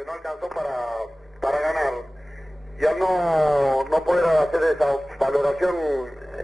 que no alcanzó para, para ganar. Y al no, no poder hacer esa valoración,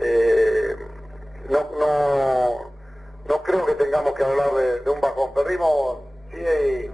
eh, no, no, no creo que tengamos que hablar de, de un bajón. Perdimos, sí,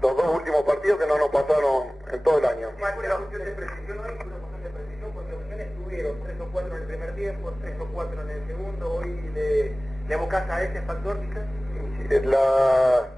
los dos últimos partidos que no nos pasaron en todo el año. Más que la cuestión de precisión, hoy fue una cuestión de precisión porque opciones tuvieron tres o cuatro en el primer tiempo, tres o cuatro en el segundo, hoy le, le abocás a ese factor quizás. La-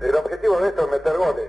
el objetivo de esto es meter goles.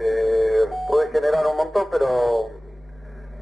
Eh, puedes generar un montón, pero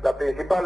la principal,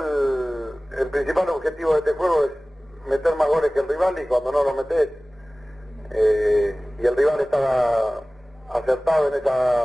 el principal objetivo de este juego es meter más goles que el rival y cuando no lo metes eh, y el rival estaba acertado en esa,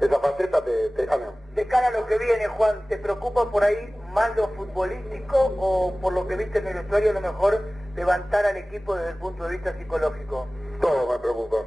esa faceta, te, te gana. De cara a lo que viene, Juan, ¿te preocupa por ahí más lo futbolístico o por lo que viste en el vestuario a lo mejor levantar al equipo desde el punto de vista psicológico? Todo me preocupa,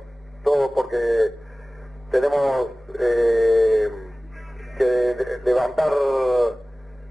todo porque tenemos eh, que levantar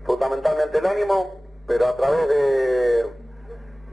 fundamentalmente el ánimo, pero a través de,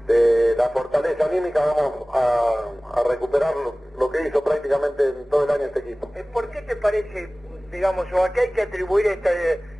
de la fortaleza anímica vamos a, a recuperar lo, lo que hizo prácticamente en todo el año este equipo. Eh, ¿Por qué te parece, digamos, o a qué hay que atribuir esta,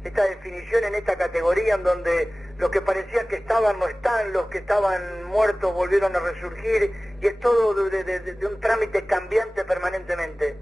esta definición en esta categoría en donde los que parecían que estaban no están, los que estaban muertos volvieron a resurgir y es todo de- de- de un trámite cambiante permanentemente?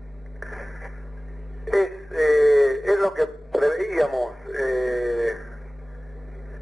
Es, eh, es lo que preveíamos. eh,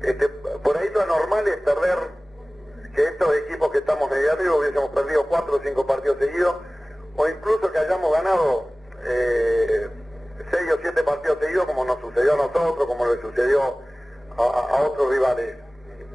este, por ahí lo normal es perder que estos equipos que estamos medio arriba hubiésemos perdido cuatro o cinco partidos seguidos, o incluso que hayamos ganado eh, seis o siete partidos seguidos, como nos sucedió a nosotros, como le sucedió a, otros rivales.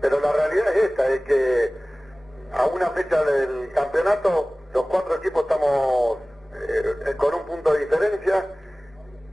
Pero la realidad es esta, es que a una fecha del campeonato los cuatro equipos estamos eh, con un punto de diferencia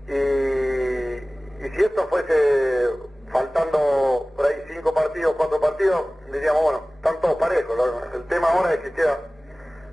y, y si esto fuese faltando por ahí cinco partidos, cuatro partidos, diríamos, bueno, están todos parejos. El tema ahora es que queda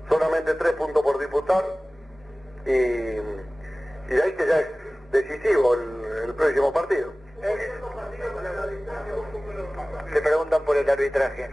solamente tres puntos por disputar y, y de ahí que ya es decisivo el, el próximo partido. Le preguntan por el arbitraje.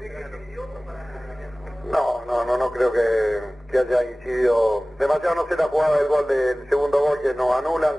No, no, no, no creo que, que haya incidido demasiado. No sé la jugada del gol del segundo gol que nos anulan,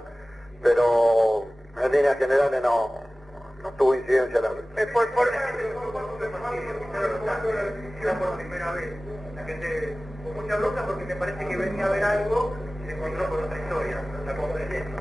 pero en líneas generales no, no tuvo incidencia el árbitro. Eh, por- por- por primera vez. La gente con mucha bronca porque me parece que venía a ver algo y se encontró con otra historia. La competencia.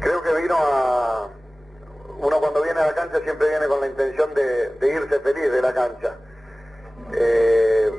Creo que vino a... Uno cuando viene a la cancha siempre viene con la intención de, de irse feliz de la cancha. Eh,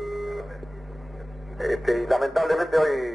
este, y lamentablemente hoy,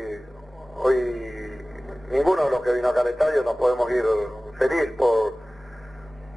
que vino acá al estadio nos podemos ir feliz por,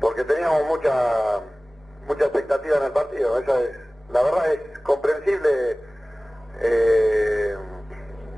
porque teníamos mucha mucha expectativa en el partido. Esa es, la verdad es comprensible eh,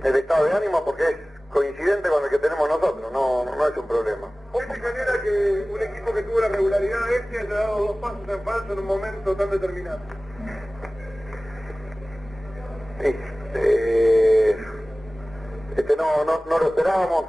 el estado de ánimo porque es coincidente con el que tenemos nosotros, no, no es un problema. Hoy se genera que un equipo que tuvo la regularidad este haya dado dos pasos en falso en un momento tan determinado. Sí, eh, este no, no, no lo esperábamos,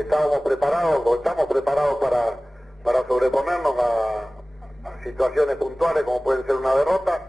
estábamos preparados o estamos preparados para, para sobreponernos a, a situaciones puntuales como pueden ser una derrota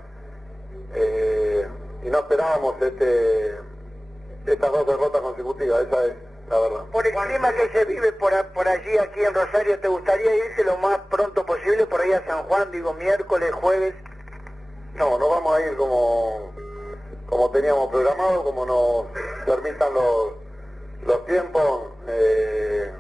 eh, y no esperábamos este, estas dos derrotas consecutivas, esa es la verdad. Por el clima que se vive por, a- por allí, aquí en Rosario, ¿te gustaría irse lo más pronto posible por ahí a San Juan, digo, miércoles, jueves? No, nos vamos a ir como, como teníamos programado, como nos permitan los, los tiempos, eh,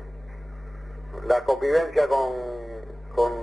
la convivencia con, con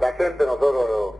la gente, nosotros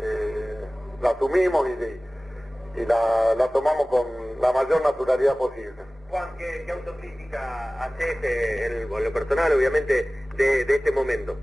eh, la asumimos y, y la, la tomamos con la mayor naturalidad posible. Juan, ¿qué, qué autocrítica haces en, en lo personal, obviamente, de, de este momento?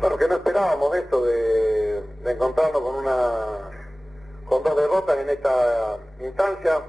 Bueno, que no esperábamos esto de, de encontrarnos con una con dos derrotas en esta instancia.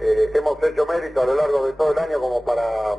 Eh, hemos hecho mérito a lo largo de todo el año como para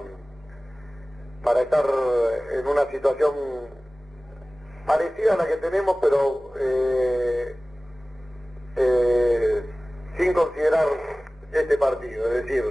para estar en una situación parecida a la que tenemos, pero eh, eh, sin considerar este partido. Es decir,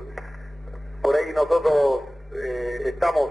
por ahí nosotros eh, estamos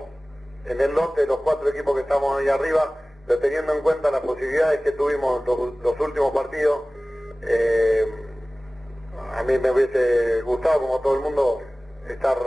en el lote de los cuatro equipos que estamos ahí arriba, pero teniendo en cuenta las posibilidades que tuvimos los, los últimos partidos, a mí me hubiese gustado, como todo el mundo, estar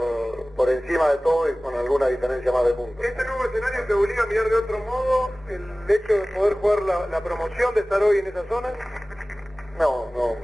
por encima de todo y con alguna diferencia más de puntos. ¿Este nuevo escenario te obliga a mirar de otro modo el hecho de poder jugar la, la promoción, de estar hoy en esa zona? No, no,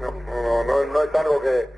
no, no, no, no es algo que,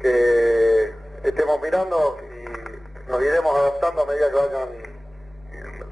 que estemos mirando y nos iremos adaptando a medida que vayan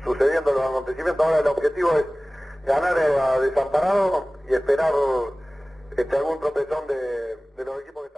sucediendo los acontecimientos. Ahora el objetivo es ganar a Desamparado y esperar este, algún tropezón de, los equipos que